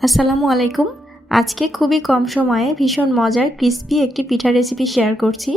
আসসালামু আলাইকুম। আজকে খুবই কম সময়ে ভীষণ মজার ক্রিস্পি একটি পিঠা রেসিপি শেয়ার করছি।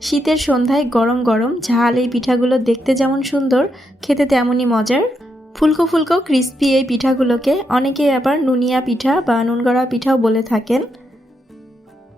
শীতের সন্ধ্যায় গরম গরম ঝাল এই পিঠাগুলো দেখতে যেমন সুন্দর, খেতে তেমনই মজার। ফুলকো ফুলকো ক্রিস্পি এই পিঠাগুলোকে অনেকে আবার নুনিয়া পিঠা বা নুনগড়া পিঠাও বলে থাকেন।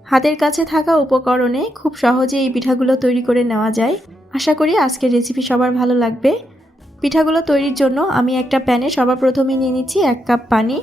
হাতের কাছে থাকা উপকরণে খুব সহজে এই পিঠাগুলো তৈরি করে নেওয়া যায়। আশা করি আজকের রেসিপি সবার ভালো লাগবে। পিঠাগুলো তৈরির জন্য আমি একটা প্যানে সবার প্রথমে নিয়ে নিচ্ছি এক কাপ পানি।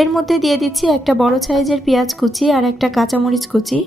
এর মধ্যে দিয়ে দিচ্ছি একটা বড় সাইজের পেঁয়াজ কুচি আর একটা কাঁচামরিচ কুচি।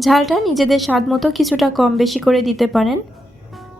ঝালটা নিজেদের স্বাদ মতো কিছুটা কম বেশি করে দিতে পারেন।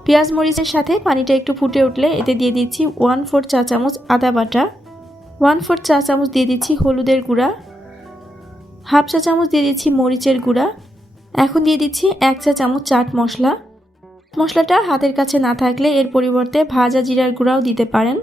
পেঁয়াজ মরিচের সাথে পানিটা একটু ফুটে উঠলে এতে দিয়ে দিচ্ছি ওয়ান ফোর চা চামচ আদা বাটা। ওয়ান ফোর চা চামচ দিয়ে দিচ্ছি হলুদের গুঁড়া। হাফ চা চামচ দিয়ে দিচ্ছি মরিচের গুঁড়া। এখন দিয়ে দিচ্ছি এক চা চামচ চাট মশলা। মশলাটা হাতের কাছে না থাকলে এর পরিবর্তে ভাজা জিরার গুঁড়াও দিতে পারেন।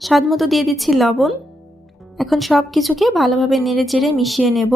স্বাদ মতো দিয়ে দিচ্ছি লবণ। এখন সব কিছুকে ভালোভাবে নেড়ে চেড়ে মিশিয়ে নেব।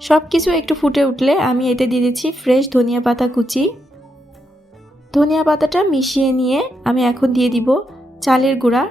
সব কিছু একটু ফুটে উঠলে আমি এতে দিয়ে দিচ্ছি ফ্রেশ ধনিয়া পাতা কুচি। ধনিয়া পাতাটা মিশিয়ে নিয়ে আমি এখন দিয়ে দিব চালের গুঁড়া।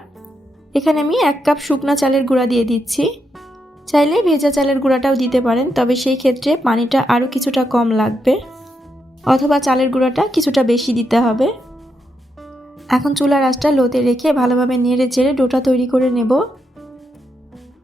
এখানে আমি এক কাপ শুকনো চালের গুঁড়া দিয়ে দিচ্ছি। চাইলে ভেজা চালের গুঁড়াটাও দিতে পারেন, তবে সেই ক্ষেত্রে পানিটা আরও কিছুটা কম লাগবে। অথবা চালের গুঁড়াটা কিছুটা বেশি দিতে হবে। এখন চুলার আঁচটা লোতে রেখে ভালোভাবে নেড়ে চেড়ে ডোটা তৈরি করে নেব।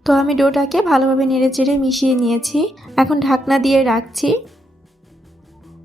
তো আমি ডোটাকে ভালোভাবে নেড়ে চেড়ে মিশিয়ে নিয়েছি। এখন ঢাকনা দিয়ে রাখছি।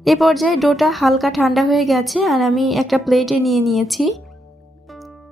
এ পর্যায়ে ডোটা হালকা ঠান্ডা হয়ে গেছে আর আমি একটা প্লেটে নিয়ে নিয়েছি।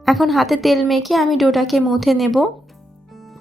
এখন হাতে তেল মেখে আমি ডোটাকে মথে নেব।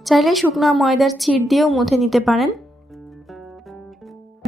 চাইলে শুকনো ময়দার ছিট দিয়েও মথে নিতে পারেন।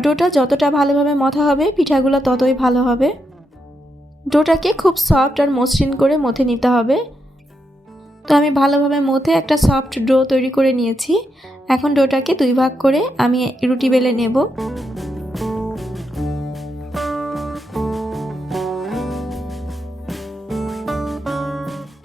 ডোটা যতটা ভালোভাবে মথা হবে, পিঠাগুলো ততই ভালো হবে। ডোটাকে খুব সফট আর মসৃণ করে মথে নিতে হবে। তো আমি ভালোভাবে মথে একটা সফট ডো তৈরি করে নিয়েছি। এখন ডোটাকে দুই ভাগ করে আমি রুটি বেলে নেব।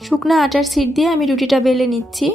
শুকনো আটার সিট দিয়ে আমি রুটিটা বেলে নিচ্ছি।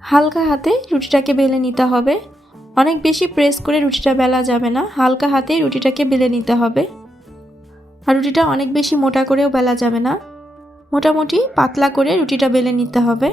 হালকা হাতে রুটিটাকে বেলে নিতে হবে। অনেক বেশি প্রেস করে রুটিটা বেলা যাবে না, হালকা হাতে রুটিটাকে বেলে নিতে হবে। আর রুটিটা অনেক বেশি মোটা করেও বেলা যাবে না। মোটামুটি পাতলা করে রুটিটা বেলে নিতে হবে।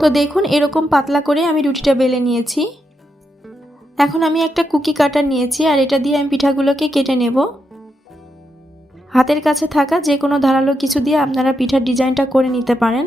তো দেখুন, এরকম পাতলা করে আমি রুটিটা বেলে নিয়েছি। এখন আমি একটা কুকি কাটার নিয়েছি আর এটা দিয়ে আমি পিঠাগুলোকে কেটে নেব। হাতের কাছে থাকা যে কোনো ধারালো কিছু দিয়ে আপনারা পিঠার ডিজাইনটা করে নিতে পারেন।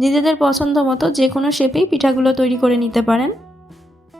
নিজেদের পছন্দ মতো যে কোনো শেপেই পিঠাগুলো তৈরি করে নিতে পারেন।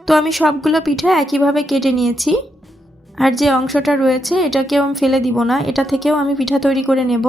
তো আমি সবগুলো পিঠা একইভাবে কেটে নিয়েছি। আর যে অংশটা রয়েছে, এটাকেও আমি ফেলে দিব না, এটা থেকেও আমি পিঠা তৈরি করে নেব।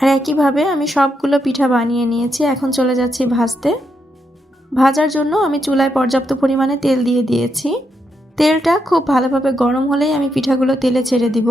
আর একইভাবে আমি সবগুলো পিঠা বানিয়ে নিয়েছি, এখন চলে যাচ্ছি ভাজতে। ভাজার জন্য আমি চুলায় পর্যাপ্ত পরিমাণে তেল দিয়ে দিয়েছি। তেলটা খুব ভালোভাবে গরম হলেই আমি পিঠাগুলো তেলে ছেড়ে দিব।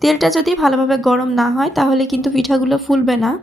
তেলটা যদি ভালোভাবে গরম না হয়, তাহলে কিন্তু পিঠাগুলো ফুলবে না।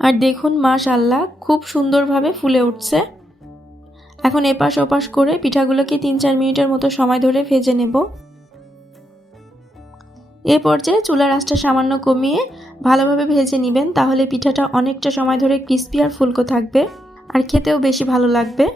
আর দেখুন মাশাল্লাহ খুব সুন্দরভাবে ফুলে উঠছে। এখন এপাশ ওপাশ করে পিঠাগুলোকে তিন চার মিনিটের মতো সময় ধরে ভেজে নেব। এ পর্যায়ে চুলার আঁচটা সামান্য কমিয়ে ভালোভাবে ভেজে নেবেন, তাহলে পিঠাটা অনেকটা সময় ধরে ক্রিস্পি আর ফুলকো থাকবে, আর খেতেও বেশি ভালো লাগবে।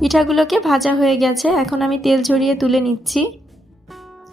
পিঠাগুলোকে ভাজা হয়ে গেছে, এখন আমি তেল ঝরিয়ে তুলে নিচ্ছি।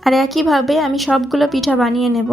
আর একইভাবে আমি সবগুলো পিঠা বানিয়ে নেব।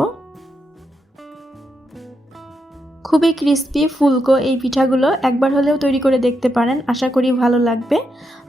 খুবই ক্রিস্পি ফুলকো এই পিঠাগুলো একবার হলেও তৈরি করে দেখতে পারেন, আশা করি ভালো লাগবে।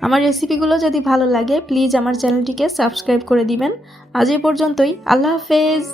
আমার রেসিপিগুলো যদি ভালো লাগে প্লিজ আমার চ্যানেলটিকে সাবস্ক্রাইব করে দিবেন। আজ এ পর্যন্তই, আল্লাহ হাফেজ!